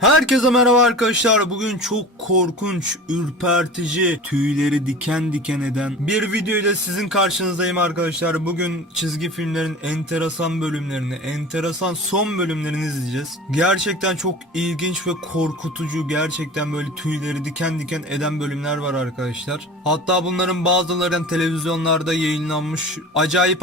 Herkese merhaba arkadaşlar. Bugün çok korkunç, ürpertici, tüyleri diken diken eden bir video ile sizin karşınızdayım arkadaşlar. Bugün çizgi filmlerin enteresan bölümlerini, enteresan son bölümlerini izleyeceğiz. Gerçekten çok ilginç ve korkutucu, gerçekten böyle tüyleri diken diken eden bölümler var arkadaşlar. Hatta bunların bazıları televizyonlarda yayınlanmış acayip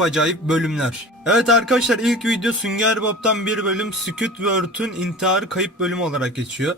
acayip bölümler. Evet arkadaşlar ilk video Sünger Bob'tan bir bölüm Squidward'ın intihar kayıp bölümü olarak geçiyor.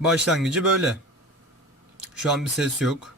Başlangıcı böyle. Şu an bir ses yok.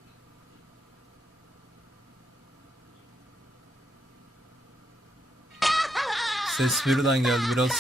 Ses birden geldi biraz.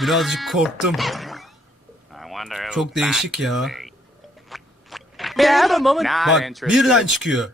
Birazcık korktum. Çok değişik ya. Bak birden çıkıyor.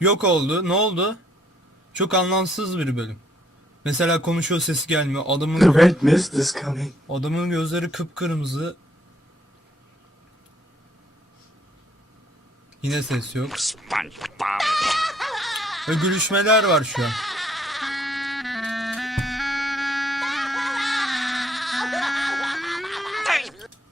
Yok oldu. Ne oldu? Çok anlamsız bir bölüm. Mesela konuşuyor sesi gelmiyor. The Adamın red mist is coming. adamın gözleri kıpkırmızı. Yine ses yok. Ve gülüşmeler var şu an.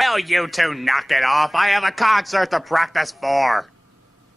Will you two knock it off? I have a concert to practice for.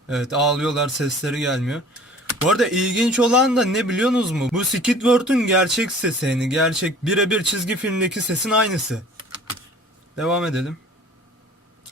Evet ağlıyorlar sesleri gelmiyor. Bu arada ilginç olan da ne biliyorsunuz mu? Bu Squidward'un gerçek sesi yani gerçek birebir çizgi filmdeki sesin aynısı. Devam edelim.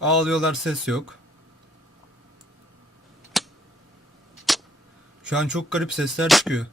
Ağlıyorlar ses yok. Şu an çok garip sesler çıkıyor.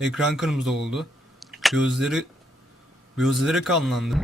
Ekran kırmızı oldu. Gözleri gözleri kanlandı.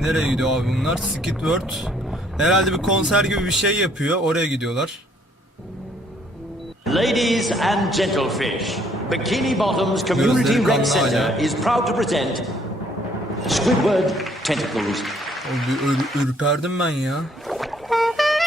Nereye gidiyor abi bunlar? Squidward herhalde bir konser gibi bir şey yapıyor. Oraya gidiyorlar. Ladies and gentlefish, Bikini Bottoms Community Rec Center is proud to present Squidward Tentacles. Bir ür- ürperdim ben ya.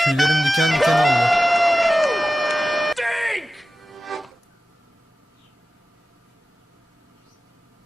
Tüylerim diken diken oldu.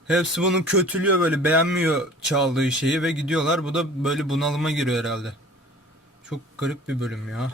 Hepsi bunu kötülüyor böyle beğenmiyor çaldığı şeyi ve gidiyorlar. Bu da böyle bunalıma giriyor herhalde. Çok garip bir bölüm ya.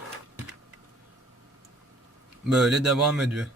Böyle devam ediyor.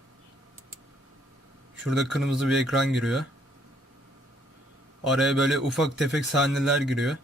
Şurada kırmızı bir ekran giriyor. Araya böyle ufak tefek sahneler giriyor.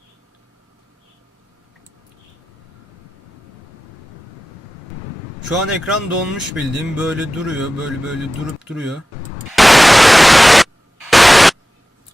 Şu an ekran donmuş bildiğim böyle duruyor böyle böyle durup duruyor.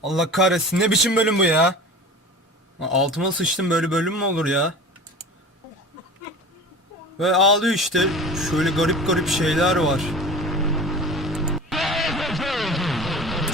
Allah kahretsin ne biçim bölüm bu ya? Altıma sıçtım böyle bölüm mü olur ya? Ve ağlıyor işte. Şöyle garip garip şeyler var.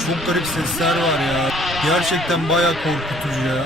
Çok garip sesler var ya. Gerçekten baya korkutucu ya.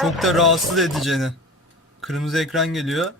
Çok da rahatsız ediceni. Kırmızı ekran geliyor.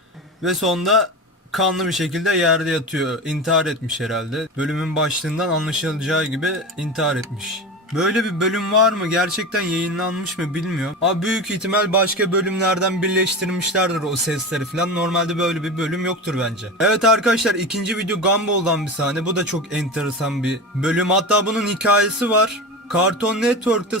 Ve sonda kanlı bir şekilde yerde yatıyor. İntihar etmiş herhalde. Bölümün başlığından anlaşılacağı gibi intihar etmiş. Böyle bir bölüm var mı? Gerçekten yayınlanmış mı bilmiyorum. Ama büyük ihtimal başka bölümlerden birleştirmişlerdir o sesleri falan. Normalde böyle bir bölüm yoktur bence. Evet arkadaşlar ikinci video Gumball'dan bir sahne. Bu da çok enteresan bir bölüm. Hatta bunun hikayesi var. Cartoon Network'te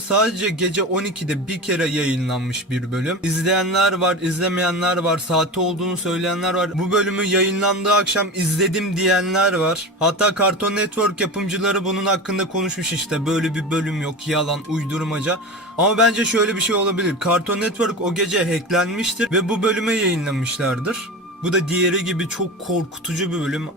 sadece gece 12'de bir kere yayınlanmış bir bölüm. İzleyenler var, izlemeyenler var, saati olduğunu söyleyenler var. Bu bölümü yayınlandığı akşam izledim diyenler var. Hatta Cartoon Network yapımcıları bunun hakkında konuşmuş işte. Böyle bir bölüm yok, yalan, uydurmaca. Ama bence şöyle bir şey olabilir. Cartoon Network o gece hacklenmiştir ve bu bölüme yayınlamışlardır. Bu da diğeri gibi çok korkutucu bir bölüm.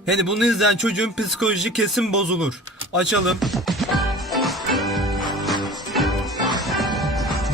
Hani bunu izleyen çocuğun psikoloji kesin bozulur. Açalım.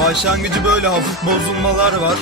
Başlangıcı böyle hafif bozulmalar var.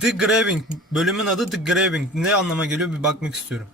The Graving. Bölümün adı The Graving. Ne anlama geliyor bir bakmak istiyorum.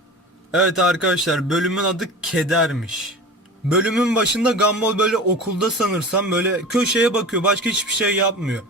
Evet arkadaşlar bölümün adı Kedermiş. Bölümün başında Gumball böyle okulda sanırsam böyle köşeye bakıyor başka hiçbir şey yapmıyor.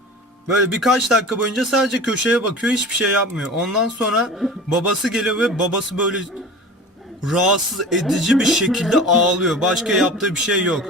Böyle birkaç dakika boyunca sadece köşeye bakıyor hiçbir şey yapmıyor. Ondan sonra babası geliyor ve babası böyle rahatsız edici bir şekilde ağlıyor. Başka yaptığı bir şey yok.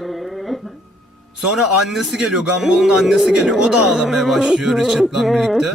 Sonra annesi geliyor. Gumball'ın annesi geliyor. O da ağlamaya başlıyor Richard'la birlikte.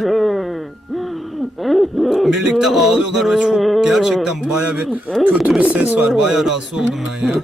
Birlikte ağlıyorlar ve çok gerçekten baya bir kötü bir ses var. Baya rahatsız oldum ben ya.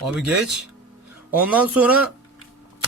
Abi geç. Ondan sonra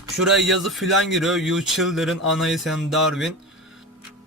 Şuraya yazı filan giriyor. You children, Anais and Darwin.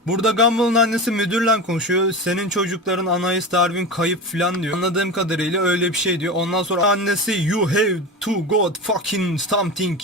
Burada Gumball'ın annesi müdürle konuşuyor. Senin çocukların Anais Darwin kayıp falan diyor. Anladığım kadarıyla öyle bir şey diyor. Ondan sonra annesi you have to go fucking something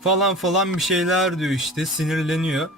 falan falan bir şeyler diyor işte sinirleniyor.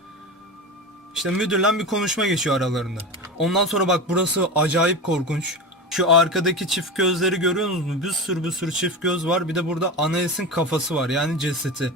İşte müdürle bir konuşma geçiyor aralarında. Ondan sonra bak burası acayip korkunç. Şu arkadaki çift gözleri görüyor musunuz? Bir sürü bir sürü çift göz var. Bir de burada Anais'in kafası var. Yani cesedi.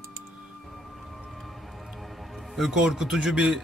Böyle korkutucu bir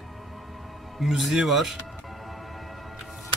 müziği var.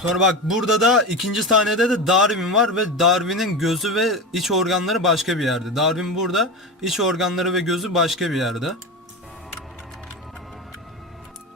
Sonra bak burada da ikinci sahnede de Darwin var ve Darwin'in gözü ve iç organları başka bir yerde. Darwin burada, iç organları ve gözü başka bir yerde.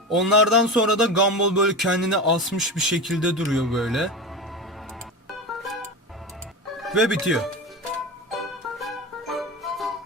Onlardan sonra da Gumball böyle kendini asmış bir şekilde duruyor böyle. Ve bitiyor.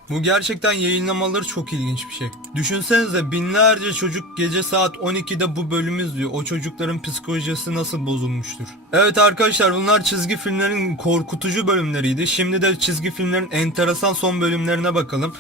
Bu gerçekten yayınlamaları çok ilginç bir şey. Düşünsenize binlerce çocuk gece saat 12'de bu bölümü izliyor. O çocukların psikolojisi nasıl bozulmuştur? Evet arkadaşlar bunlar çizgi filmlerin korkutucu bölümleriydi. Şimdi de çizgi filmlerin enteresan son bölümlerine bakalım.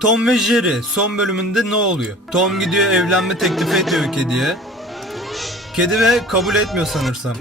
Tom ve Jerry son bölümünde ne oluyor? Tom gidiyor evlenme teklifi ediyor kediye. Kedi ve kabul etmiyor sanırsam.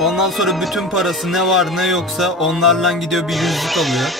Ondan sonra bütün parası ne var ne yoksa onlarla gidiyor bir yüzük alıyor.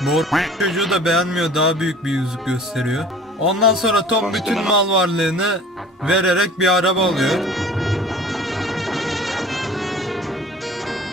Bu çocuğu da beğenmiyor daha büyük bir yüzük gösteriyor. Ondan sonra Tom bütün mal varlığını vererek bir araba alıyor.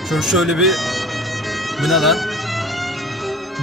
Şöyle şöyle bir bu ne lan?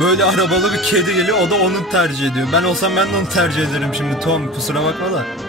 Böyle arabalı bir kedi geliyor o da onu tercih ediyor. Ben olsam ben de onu tercih ederim şimdi Tom kusura bakma da.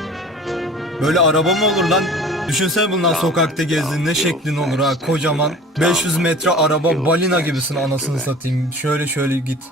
Böyle araba mı olur lan? Düşünsene bundan sokakta gezdiğin ne şeklin olur ha kocaman. 500 metre araba balina gibisin anasını satayım. Şöyle şöyle git.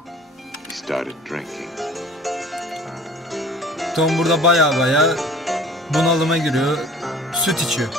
Tom burada baya baya bunalıma giriyor. Süt içiyor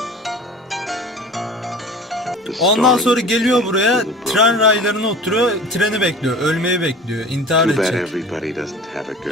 Ondan sonra geliyor buraya tren raylarına oturuyor treni bekliyor ölmeyi bekliyor intihar edecek.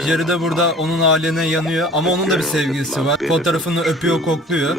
Jerry de burada onun haline yanıyor ama onun da bir sevgilisi var fotoğrafını öpüyor kokluyor.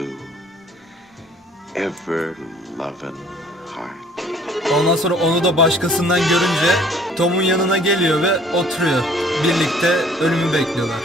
Ondan sonra onu da başkasından görünce Tom'un yanına geliyor ve oturuyor. Birlikte ölümü bekliyorlar.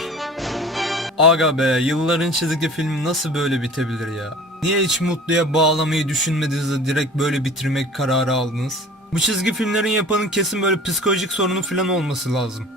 Aga be yılların çizgi filmi nasıl böyle bitebilir ya? Niye hiç mutluya bağlamayı düşünmediniz de direkt böyle bitirmek kararı aldınız? Bu çizgi filmlerin yapanın kesin böyle psikolojik sorunu falan olması lazım.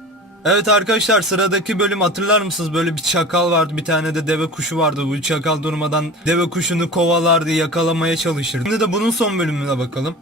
Evet arkadaşlar sıradaki bölüm hatırlar mısınız? Böyle bir çakal vardı bir tane de deve kuşu vardı. Bu çakal durmadan deve kuşunu kovalardı yakalamaya çalışırdı. Şimdi de bunun son bölümüne bakalım.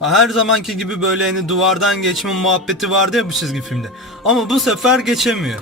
Her zamanki gibi böyle hani duvardan geçme muhabbeti vardı ya bu çizgi filmde. Ama bu sefer geçemiyor.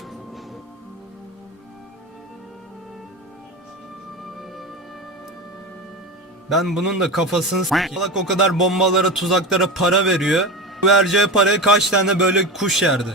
Ben bunun da kafasını Salak o kadar bombalara tuzaklara para veriyor. Vereceği parayı kaç tane böyle kuş yerdi.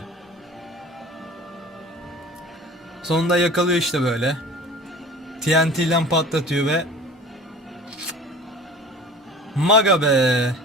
Sonunda yakalıyor işte böyle. TNT ile patlatıyor ve Maga be.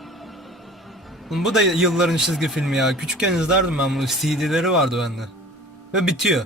Bu da yılların çizgi filmi ya. Küçükken izlerdim ben bunu. CD'leri vardı bende. Ve bitiyor.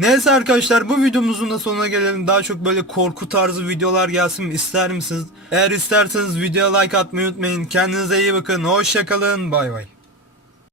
Neyse arkadaşlar bu videomuzun da sonuna gelelim. Daha çok böyle korku tarzı videolar gelsin ister misiniz? Eğer isterseniz videoya like atmayı unutmayın. Kendinize iyi bakın. Hoşçakalın. Bay bay.